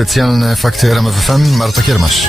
Specjalne fakty RMFFM. Marta Kiermasz.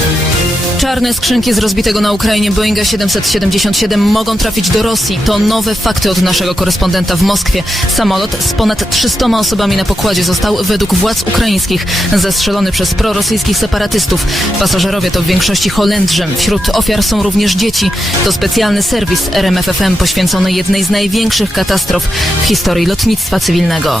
Czarne skrzynki z rozbitego na Ukrainie Boeinga 777 mogą trafić do Rosji. To nowe fakty od naszego korespondenta w Moskwie. Samolot z ponad 300 osobami na pokładzie został według władz ukraińskich zestrzelony przez prorosyjskich separatystów. Pasażerowie to w większości Holendrzy. Wśród ofiar są również dzieci. To specjalny serwis RMFFM poświęcony jednej z największych katastrof w historii lotnictwa cywilnego.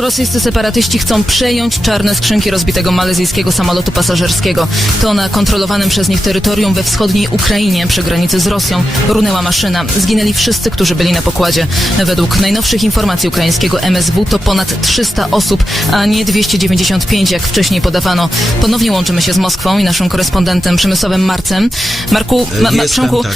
Prorosyjscy separatyści chcą przejąć czarne skrzynki rozbitego malezyjskiego samolotu pasażerskiego. To na kontrolowanym przez nich terytorium we wschodniej Ukrainie przy granicy z Rosją runęła maszyna. Zginęli wszyscy, którzy byli na pokładzie. Według najnowszych informacji ukraińskiego MSW to ponad 300 osób, a nie 295, jak wcześniej podawano. Ponownie łączymy się z Moskwą i naszym korespondentem Przemysławem Marcem. Marku, ma, ma, Jestem, Przemku, tak,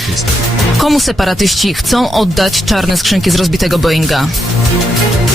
komu separatyści chcą oddać czarne skrzynki z rozbitego Boeinga?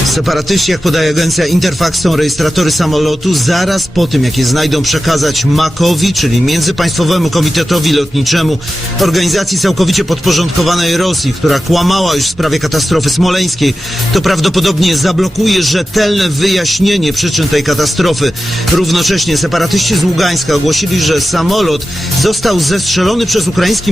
Separatyści, jak podaje agencja Interfax, są rejestratory samolotu. Zaraz po tym, jak je znajdą, przekazać MAKowi, czyli Międzypaństwowemu Komitetowi Lotniczemu, organizacji całkowicie podporządkowanej Rosji, która kłamała już w sprawie katastrofy smoleńskiej. To prawdopodobnie zablokuje rzetelne wyjaśnienie przyczyn tej katastrofy. Równocześnie separatyści z Ługańska ogłosili, że samolot został zestrzelony przez ukraiński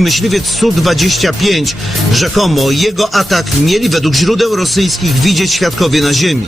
myśliwiec Su-25. Rzekomo jego atak mieli według źródeł rosyjskich widzieć świadkowie na ziemi.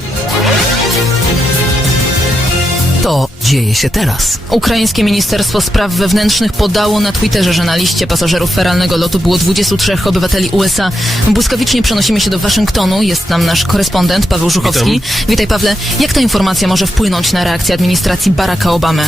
To dzieje się teraz. Ukraińskie Ministerstwo Spraw Wewnętrznych podało na Twitterze, że na liście pasażerów feralnego lotu było 23 obywateli USA. Błyskawicznie przenosimy się do Waszyngtonu. Jest tam nasz korespondent Paweł Żuchowski. Witam. Witaj Pawle. Jak ta informacja może wpłynąć na reakcję administracji Baracka Obamy?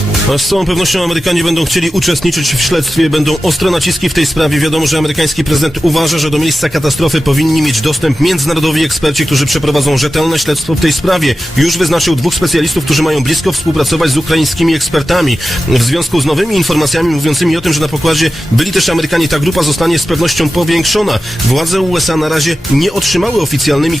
A Z całą pewnością Amerykanie będą chcieli uczestniczyć w śledztwie, będą ostre naciski w tej sprawie. Wiadomo, że amerykański prezydent uważa, że do miejsca katastrofy powinni mieć dostęp międzynarodowi eksperci, którzy przeprowadzą rzetelne śledztwo w tej sprawie. Już wyznaczył dwóch specjalistów, którzy mają blisko współpracować z ukraińskimi ekspertami. W związku z nowymi informacjami mówiącymi o tym, że na pokładzie byli też Amerykanie, ta grupa zostanie z pewnością powiększona. Władze USA na razie nie otrzymały oficjalnymi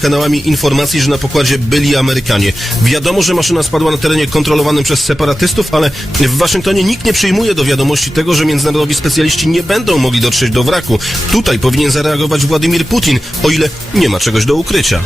kanałami informacji, że na pokładzie byli Amerykanie. Wiadomo, że maszyna spadła na terenie kontrolowanym przez separatystów, ale w Waszyngtonie nikt nie przyjmuje do wiadomości tego, że międzynarodowi specjaliści nie będą mogli dotrzeć do wraku. Tutaj powinien zareagować Władimir Putin, o ile nie ma czegoś do ukrycia.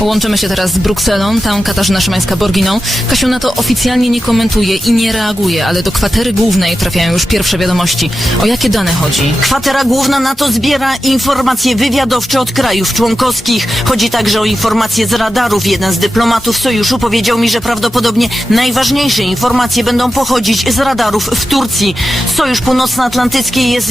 Łączymy się teraz z Brukselą. Tam Katarzyna Szymańska-Borginą. Kasiu na to oficjalnie nie komentuje i nie reaguje, ale do kwatery głównej trafiają już pierwsze wiadomości. O jakie dane chodzi? Kwatera główna NATO zbiera informacje wywiadowcze od krajów członkowskich. Chodzi także o informacje z radarów. Jeden z dyplomatów sojuszu powiedział mi, że prawdopodobnie najważniejsze informacje będą pochodzić z radarów w Turcji. Sojusz Północnoatlantycki jest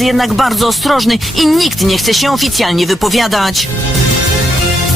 jednak bardzo ostrożny i nikt nie chce się oficjalnie wypowiadać.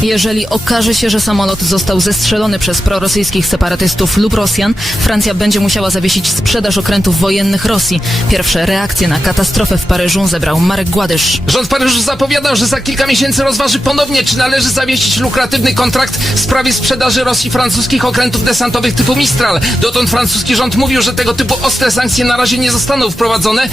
Jeżeli okaże się, że samolot został zestrzelony przez prorosyjskich separatystów lub Rosjan, Francja będzie musiała zawiesić sprzedaż okrętów wojennych Rosji. Pierwsze reakcje na katastrofę w Paryżu zebrał Marek Gładysz. Rząd Paryżu zapowiadał, że za kilka miesięcy rozważy ponownie, czy należy zawiesić lukratywny kontrakt w sprawie sprzedaży Rosji francuskich okrętów desantowych typu Mistral. Dotąd francuski rząd mówił, że tego typu ostre sankcje na razie nie zostaną wprowadzone.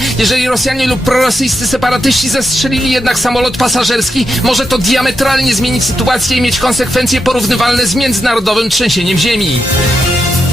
Jeżeli Rosjanie lub prorosyjscy separatyści zestrzelili jednak samolot pasażerski, może to diametralnie zmienić sytuację i mieć konsekwencje porównywalne z międzynarodowym trzęsieniem ziemi.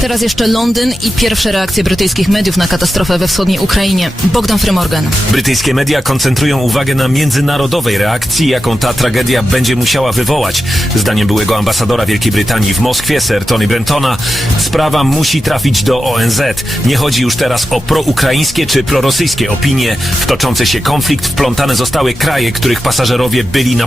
Teraz jeszcze Londyn i pierwsze reakcje brytyjskich mediów na katastrofę we wschodniej Ukrainie. Bogdan Frymorgan. Brytyjskie media koncentrują uwagę na międzynarodowej reakcji, jaką ta tragedia będzie musiała wywołać. Zdaniem byłego ambasadora Wielkiej Brytanii w Moskwie, Sir Tony Brentona, sprawa musi trafić do ONZ. Nie chodzi już teraz o proukraińskie czy prorosyjskie opinie. W toczący się konflikt wplątane zostały kraje, których pasażerowie byli na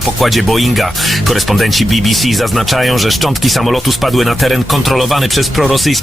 pokładzie Boeinga. Korespondenci BBC zaznaczają, że szczątki samolotu spadły na teren kontrolowany przez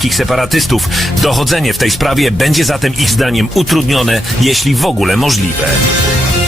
prorosyjskich separatystów. Dochodzenie w tej sprawie będzie zatem ich zdaniem utrudnione, jeśli w ogóle możliwe.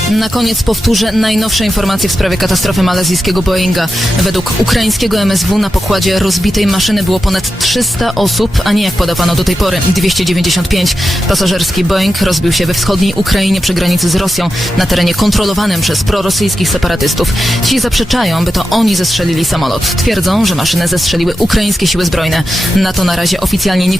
Na koniec powtórzę najnowsze informacje w sprawie katastrofy malezyjskiego Boeinga. Według ukraińskiego MSW na pokładzie rozbitej maszyny było ponad 300 osób, a nie jak podawano do tej pory 295. Pasażerski Boeing rozbił się we wschodniej Ukrainie przy granicy z Rosją na terenie kontrolowanym przez prorosyjskich separatystów. Ci zaprzeczają, by to oni zestrzelili samolot. Twierdzą, że maszynę zestrzeliły ukraińskie siły zbrojne. NATO na razie oficjalnie nie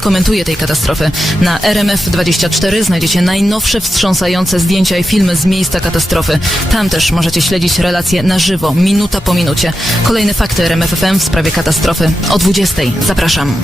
komentuje tej katastrofy. Na RMF24 znajdziecie najnowsze wstrząsające zdjęcia i filmy z miejsca katastrofy. Tam też możecie śledzić relacje na żywo, minuta po minucie. Kolejne fakty RMFFM w sprawie katastrofy o 20. Zapraszam.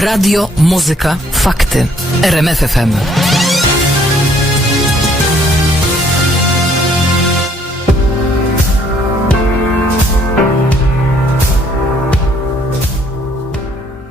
Radio, muzyka, fakty. RMFFM.